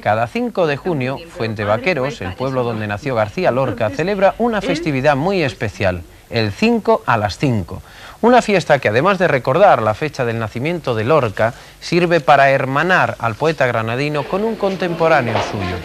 Cada 5 de junio, Fuente Vaqueros, el pueblo donde nació García Lorca, celebra una festividad muy especial, el 5 a las 5. Una fiesta que además de recordar la fecha del nacimiento de Lorca, sirve para hermanar al poeta granadino con un contemporáneo suyo.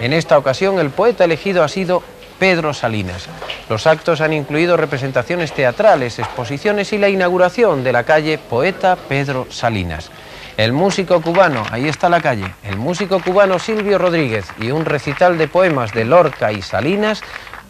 En esta ocasión el poeta elegido ha sido Pedro Salinas. Los actos han incluido representaciones teatrales, exposiciones y la inauguración de la calle Poeta Pedro Salinas. El músico cubano, ahí está la calle, el músico cubano Silvio Rodríguez y un recital de poemas de Lorca y Salinas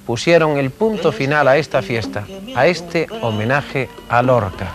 pusieron el punto final a esta fiesta, a este homenaje a Lorca.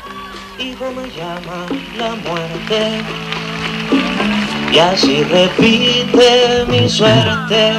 y así repite mi suerte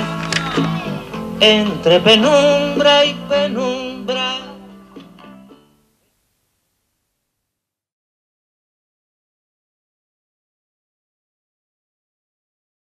entre penumbra y penumbra.